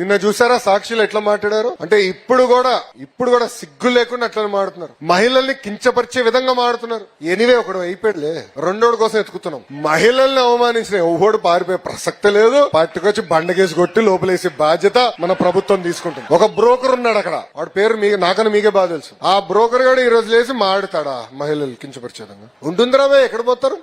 నిన్న చూసారా సాక్షులు ఎట్లా మాట్లాడారు? అంటే ఇప్పుడు కూడా ఇప్పుడు కూడా సిగ్గు లేకుండా అట్లా మాడుతున్నారు. మహిళల్ని కించపరిచే విధంగా మాడుతున్నారు. ఎనివే ఒకడు అయిపోయాడులే రెండోడు కోసం ఎత్తుకుతున్నాం. మహిళల్ని అవమానించిన ఎవడు పారిపోయే ప్రసక్తి లేదు. పట్టుకొచ్చి బండకేసి కొట్టి లోపలేసే బాధ్యత మన ప్రభుత్వం తీసుకుంటుంది. ఒక బ్రోకర్ ఉన్నాడు అక్కడ. వాడి పేరు మీ నాకని మీకే బాగా తెలుసు. ఆ బ్రోకర్ గాడు ఈ రోజు లేసి మాడుతాడా మహిళలు కించపరిచే విధంగా? ఉంటుందిరా ఎక్కడ పోతారు?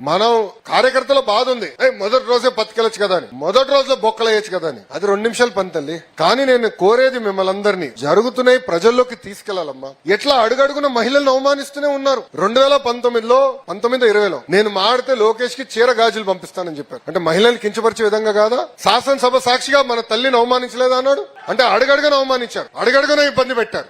మనం కార్యకర్తల బాధ ఉంది. మొదటి రోజే బతికెళ్ళచ్చు కదా అని. మొదటి రోజులో బొక్కలేయచ్చు కదా అని. అది రెండు నిమిషాలు పని తల్లి. కానీ నేను కోరేది మిమ్మల్ని అందరినీ జరుగుతున్నాయి ప్రజల్లోకి తీసుకెళ్ళాలమ్మా. ఎట్లా అడుగడుగున మహిళలను అవమానిస్తూనే ఉన్నారు? రెండు వేల పంతొమ్మిదిలో పంతొమ్మిది ఇరవైలో నేను మాడితే లోకేష్కి చీర గాజులు పంపిస్తానని చెప్పారు. అంటే మహిళల్ని కించపరిచే విధంగా కాదా? శాసనసభ సాక్షిగా మన తల్లిని అవమానించలేదా అన్నాడు? అంటే అడుగడుగున అవమానించారు. అడుగడుగున ఇబ్బంది పెట్టారు.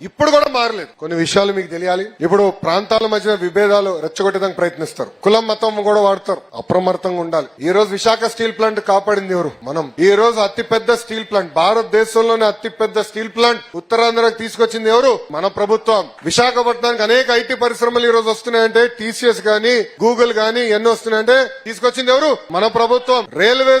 ఇప్పుడు కూడా మారలేదు. కొన్ని విషయాలు మీకు తెలియాలి. ఇప్పుడు ప్రాంతాల మధ్య విభేదాలు రెచ్చగొట్టడానికి ప్రయత్నిస్తారు. కులం మతం కూడా వాడతారు. అప్రమత్తంగా ఉండాలి. ఈ రోజు విశాఖ స్టీల్ ప్లాంట్ కాపాడింది ఎవరు? మనం. ఈ రోజు అతిపెద్ద స్టీల్ ప్లాంట్ భారతదేశంలోనే అతిపెద్ద స్టీల్ ప్లాంట్ ఉత్తరాంధ్రకు తీసుకొచ్చింది ఎవరు? మన ప్రభుత్వం. విశాఖపట్నానికి అనేక ఐటీ పరిశ్రమలు ఈ రోజు వస్తున్నాయంటే టీసీఎస్ గానీ గూగుల్ గానీ ఎన్ని వస్తున్నాయంటే తీసుకొచ్చింది ఎవరు? మన ప్రభుత్వం. రైల్వే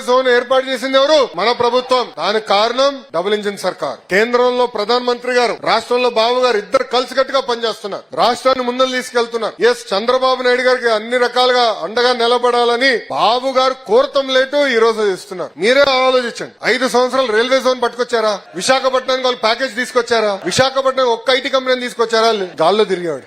జోన్ ఏర్పాటు చేసింది ఎవరు? మన ప్రభుత్వం. దానికి కారణం డబుల్ ఇంజిన్ సర్కార్. కేంద్రంలో ప్రధాన మంత్రి గారు రాష్ట్రంలో బాబు గారు ఇద్దరు కలిసికట్టుగా పనిచేస్తున్నారు. రాష్ట్రాన్ని ముందలు తీసుకెళ్తున్నారు. ఎస్ చంద్రబాబు నాయుడు గారికి అన్ని రకాలుగా అండగా నిలబడాలని బాబు గారు కోరతం లేటు ఈ రోజు ఇస్తున్నారు మీరే ఆలోచించండి. ఐదు సంవత్సరాలు రైల్వే జోన్ పట్టుకొచ్చారా? విశాఖపట్నానికి వాళ్ళు ప్యాకేజ్ తీసుకొచ్చారా? విశాఖపట్నం ఒక్క ఐటీ కంపెనీ తీసుకొచ్చారా? గాల్లో తిరిగాడు